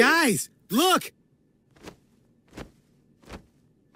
Guys, look!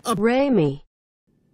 A Raimi.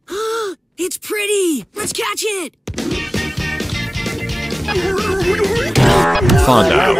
it's pretty! Let's catch it! Fonda out.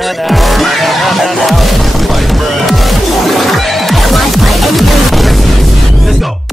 Let's go.